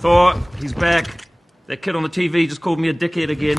Thor, he's back. That kid on the TV just called me a dickhead again.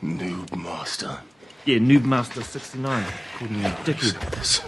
Noobmaster. Yeah, Noobmaster69 called me a dickhead. This.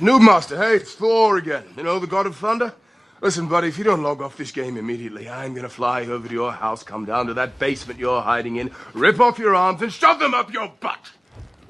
Noobmaster, hey, it's Thor again. You know, the God of Thunder? Listen, buddy, if you don't log off this game immediately, I'm gonna fly over to your house, come down to that basement you're hiding in, rip off your arms, and shove them up your butt.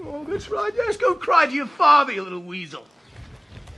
Oh, that's right. Yes, go cry to your father, you little weasel.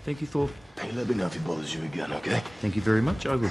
Thank you, Thor. Hey, let me know if he bothers you again, okay? Thank you very much. I will.